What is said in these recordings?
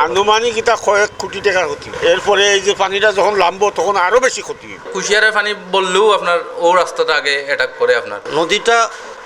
আনুমানিক এটা কয়েক কোটি টাকার ক্ষতি। এরপরে এই যে পানিটা যখন নামবো তখন আরও বেশি ক্ষতি কুশিয়ারের পানি বললেও আপনার ও রাস্তাটা আগে অ্যাটাক করে আপনার। নদীটা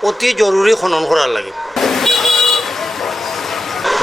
অতি জরুরি খনন করার লাগে।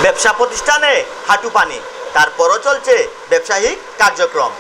ব্যবসা প্রতিষ্ঠানে হাঁটু পানি তারপরও চলছে ব্যবসায়িক কার্যক্রম।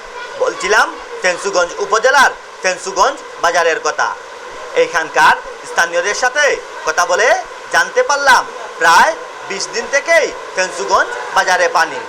বলছিলাম ফেন্সুগঞ্জ উপজেলার ফেন্সুগঞ্জ বাজারের কথা। এইখানকার স্থানীয়দের সাথে কথা বলে জানতে পারলাম প্রায় বিশ দিন থেকেই ফেন্সুগঞ্জ বাজারে পানি।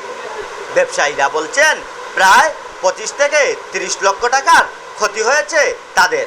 ব্যবসায়ীরা বলছেন, প্রায় পঁচিশ থেকে তিরিশ লক্ষ টাকার ক্ষতি হয়েছে তাদের।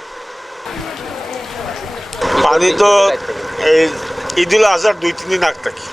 পানি তো এই ঈদুল আজহার দুই, তিন দিন আগ থাকি।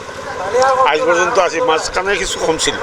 আজ পর্যন্ত আছে মাঝখানে কিছু কম ছিল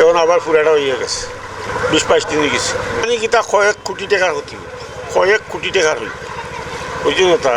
এখন আবার পুরাটা হয়ে গেছে। বিশ, বাইশ দিন গেছে। পানি কিতা কয়েক কোটি টাকার ক্ষতি? হবে। কয়েক কোটি টাকার হইব বুঝলি না তা?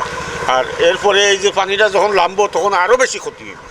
আর এরপরে এই যে পানিটা যখন নামবো তখন আরও বেশি ক্ষতি হবে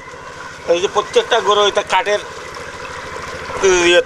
এই যে প্রত্যেকটা গরু এটা কাঠের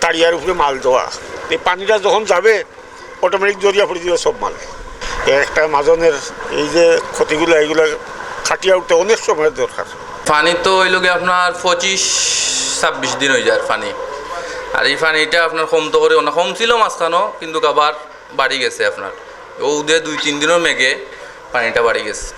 তাড়িয়ার উপরে মাল দেওয়া এই পানিটা যখন যাবে অটোমেটিক জড়িয়া পড়ে দিবে সব মাল। একটা মাজনের এই যে ক্ষতিগুলো, এইগুলো খাটিয়ে উঠতে অনেক সময়ের দরকার। পানি তো হইল গিয়ে আপনার পঁচিশ, ছাব্বিশ দিন হয়ে যায় পানি। আর এই পানিটা আপনার কম তো করে কম ছিল মাঝখানো কিন্তু আবার বাড়ি গেছে আপনার। ও দিয়ে দুই, তিন দিনও মেঘে পানিটা বাড়ি গেছে।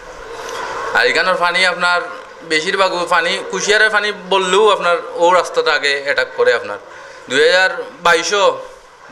আর এখানের পানি আপনার বেশিরভাগ পানি কুশিয়ারের পানি বললেও আপনার ও রাস্তাটা আগে অ্যাটাক করে আপনার। দুই হাজার বাইশও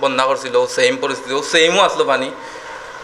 বন্ধা করছিল সেম পরিস্থিতি, ও সেমও আসলো পানি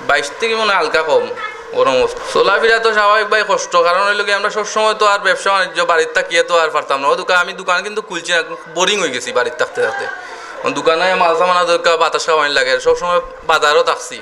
বাইশ থেকে মনে হালকা কম অবস্থা। চলাফেরা তো স্বাভাবিক ভাই কষ্ট, কারণ হইল কি আমরা সবসময় তো আর ব্যবসা বাণিজ্য, বাড়ির থাকিয়ে তো আর পারতাম না। ও দোকান, আমি দোকান কিন্তু খুলছি না বোরিং হয়ে গেছি বাড়ির থাকতে থাকতে। দোকানে মাল সামানা দরকার, বাতাস খাওয়ানি লাগে, সবসময় বাজারও থাকছি।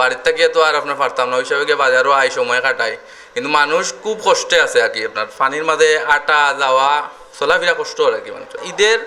বাড়ির থেকে তো আর আপনার পারতাম না ওই হিসাবে বাজারও আই সময় কাটাই কিন্তু মানুষ খুব কষ্টে আছে আর কি আপনার। পানির মাঝে আটা, যাওয়া, চলাফেরা কষ্ট আর কি মানুষ ঈদের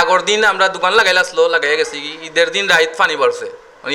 আগর দিন আমরা দোকান লাগাইলে আসলো লাগাই গেছি। ঈদের দিন রাইত পানি বাড়ছে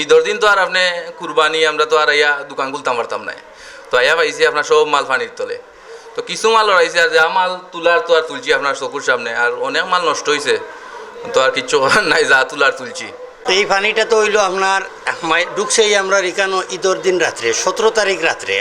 ঈদের দিন তো আর আপনি কুরবানি আমরা তো আর ইয়া দোকান খুলতাম পারতাম না তো আইয়া পাইছি আপনার সব মাল পানির তলে। তো কিছু মাল রয়েছে আর যা মাল তুলার তো আর তুলছি আপনার চকুর সামনে। আর অনেক মাল নষ্ট হয়েছে তো আর কিচ্ছু নাই, যা তুলার তুলছি। তো এই পানিটা তো হইল আপনার ঢুকছেই আমরা এখানো ঈদর দিন রাত্রে, সতেরো তারিখ রাত্রে।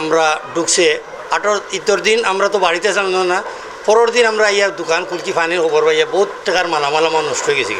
আমরা ঢুকছে আঠারো, ঈদর দিন আমরা তো বাড়িতে ছিলাম না পরের দিন আমরা ইয়া দোকান খুলছি পানির খবর পাইয়া বহুত টাকার মালামাল আমার নষ্ট হয়ে গেছে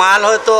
মাল হয়তো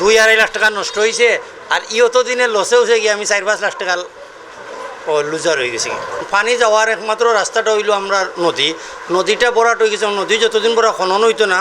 দুই আড়াই লাখ টাকা নষ্ট হয়েছে আর ইয়ত দিনে লসে হয়েছে গিয়ে আমি চার পাঁচ লাখ টাকা লুজার হয়ে গেছে। পানি যাওয়ার একমাত্র রাস্তাটা হইল আমরা নদী। নদীটা বরাট হয়ে গেছে নদী যতদিন বড় খনন হইতো না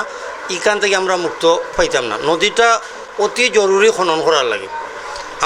ইখান থেকে আমরা মুক্ত পাইতাম না। নদীটা অতি জরুরি খনন করার লাগে।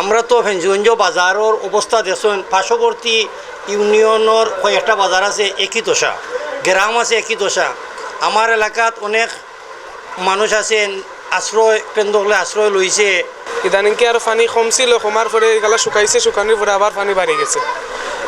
আমরা তো ফেঞ্চুগঞ্জ বাজারের অবস্থা দেখছেন, পার্শ্ববর্তী ইউনিয়নের কয়েকটা বাজার আছে, একই দশা। গ্রাম আছে, একই দশা। আমার এলাকাত অনেক মানুষ আছেন, আশ্রয় কেন্দ্রগুলো আশ্রয় লইছে। ইদানিং কি আর পানি কম ছিল কমার পরে এগুলা শুকাইছে, শুকানোর পরে আবার পানি বাড়ি গেছে।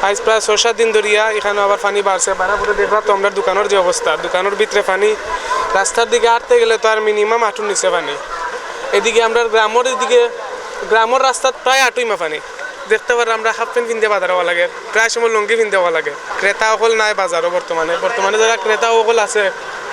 আজ প্রায় ছয়, সাত দিন ধরিয়া এখানে আবার পানি বাড়ছে বাড়ার পরে দেখবা তো আমরা দোকানের যে অবস্থা দোকানের ভিতরে পানি রাস্তার দিকে আটতে গেলে তো আর মিনিমাম আটুর নিচে পানি এদিকে আমরা গ্রামের এদিকে গ্রামের রাস্তাত প্রায় আটুইমা পানি দেখতে পারে আমরা হাফ প্যান্ট কিনতে বাজার হওয়া লাগে। প্রায় সময় লুঙ্গি কিনতে হওয়া লাগে। ক্রেতা অকল নাই বাজারও বর্তমানে বর্তমানে যারা ক্রেতা অকল আছে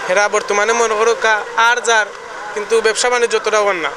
হেরা বর্তমানে মনে করো আর যার কিন্তু ব্যবসা বাণিজ্য যতটা না।